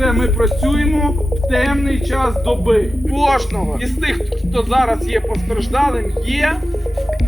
Це ми працюємо в темний час доби. Кожного із тих, хто зараз є постраждалим, є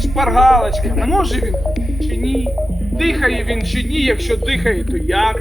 шпаргалочка. Не може він чи ні? Дихає він чи ні? Якщо дихає, то як?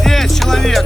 Здесь человек.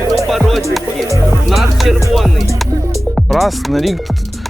Група розвідки. Нас червоний. Раз на рік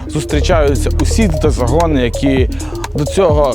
зустрічаються усі загони, які до цього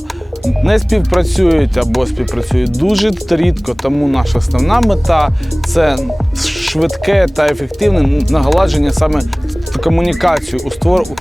не співпрацюють або співпрацюють дуже рідко. Тому наша основна мета це швидке та ефективне наголодження саме в комунікацію,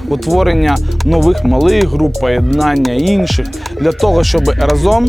утворення нових малих груп, поєднання інших для того, щоб разом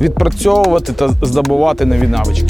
відпрацьовувати та здобувати нові навички.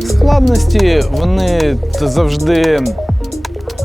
Складності вони завжди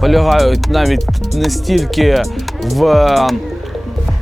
полягають навіть не стільки в,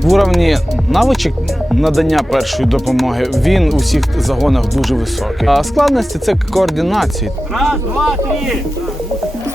в уровні навичок надання першої допомоги. Він у всіх загонах дуже високий. А складності це координація. Раз, два, три.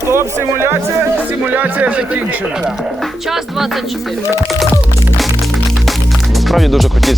Стоп, симуляція. Симуляція закінчена. Час 24. Насправді дуже круті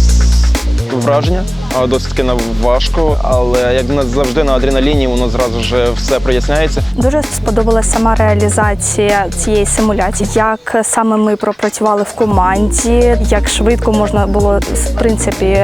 враження, досить таки на- важко, але як на- завжди на адреналіні воно зразу ж все проясняється. Дуже сподобалася сама реалізація цієї симуляції, як саме ми пропрацювали в команді, як швидко можна було в принципі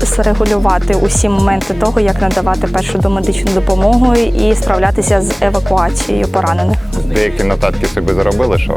зрегулювати усі моменти того, як надавати першу домедичну допомогу і справлятися з евакуацією поранених. Деякі нотатки собі зробили, що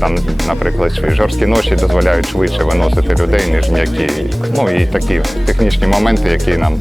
там, наприклад, жорсткі ночі дозволяють швидше виносити людей, ніж м'які. Ну і такі технічні моменти, які нам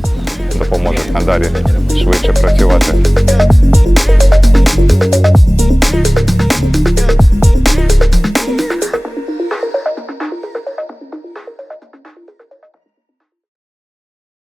допоможуть надалі швидше працювати.